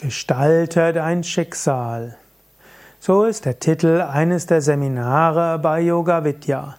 Gestalte dein Schicksal. So ist der Titel eines der Seminare bei Yoga Vidya.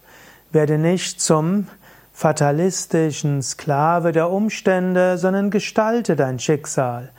Werde nicht zum fatalistischen Sklave der Umstände, sondern gestalte dein Schicksal.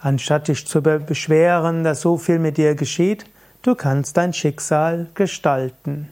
Anstatt dich zu beschweren, dass so viel mit dir geschieht, du kannst dein Schicksal gestalten.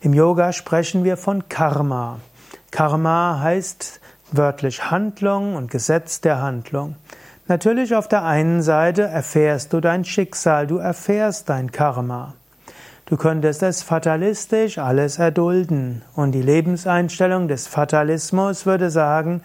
Im Yoga sprechen wir von Karma. Karma heißt wörtlich Handlung und Gesetz der Handlung. Natürlich auf der einen Seite erfährst du dein Schicksal, du erfährst dein Karma. Du könntest es fatalistisch alles erdulden und die Lebenseinstellung des Fatalismus würde sagen,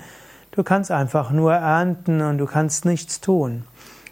du kannst einfach nur ernten und du kannst nichts tun.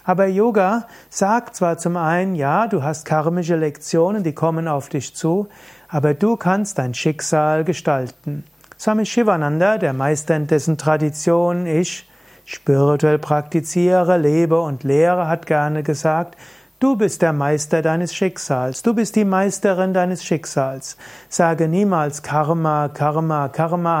Aber Yoga sagt zwar zum einen, ja, du hast karmische Lektionen, die kommen auf dich zu, aber du kannst dein Schicksal gestalten. Swami Shivananda, der Meister in dessen Tradition ich spirituell praktiziere, lebe und lehre, hat gerne gesagt, du bist der Meister deines Schicksals, du bist die Meisterin deines Schicksals. Sage niemals Karma, Karma, Karma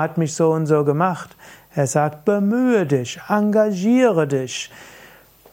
hat mich so und so gemacht. Er sagt, bemühe dich, engagiere dich,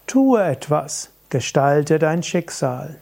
tue etwas, gestalte dein Schicksal.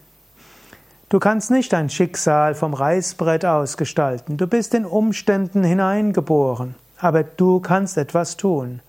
Du kannst nicht dein Schicksal vom Reißbrett aus gestalten. Du bist in Umständen hineingeboren, aber du kannst etwas tun.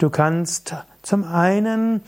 Du kannst zum einen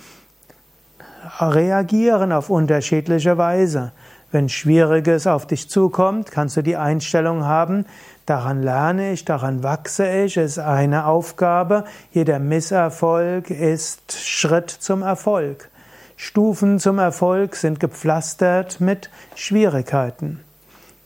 reagieren auf unterschiedliche Weise. Wenn Schwieriges auf dich zukommt, kannst du die Einstellung haben, daran lerne ich, daran wachse ich, ist eine Aufgabe. Jeder Misserfolg ist Schritt zum Erfolg. Stufen zum Erfolg sind gepflastert mit Schwierigkeiten.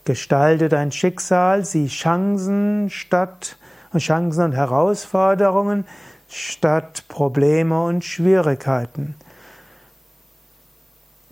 Gestalte dein Schicksal, sieh Chancen statt Chancen und Herausforderungen statt Probleme und Schwierigkeiten.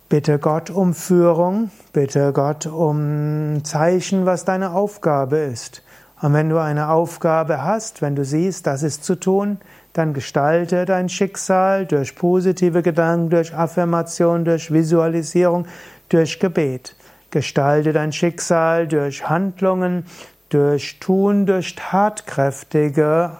Bitte Gott um Führung, bitte Gott um Zeichen, was deine Aufgabe ist. Und wenn du eine Aufgabe hast, wenn du siehst, das ist zu tun, dann gestalte dein Schicksal durch positive Gedanken, durch Affirmation, durch Visualisierung, durch Gebet. Gestalte dein Schicksal durch Handlungen, durch Tun, durch tatkräftige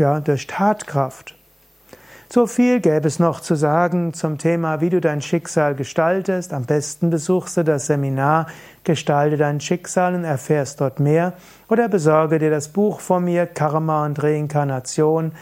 ja, durch Tatkraft. So viel gäbe es noch zu sagen zum Thema, wie du dein Schicksal gestaltest. Am besten besuchst du das Seminar Gestalte dein Schicksal und erfährst dort mehr oder besorge dir das Buch von mir Karma und Reinkarnation,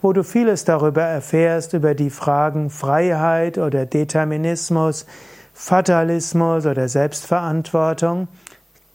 wo du vieles darüber erfährst, über die Fragen Freiheit oder Determinismus, Fatalismus oder Selbstverantwortung,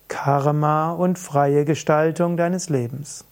Karma und freie Gestaltung deines Lebens.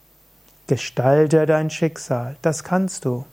Gestalte dein Schicksal, das kannst du.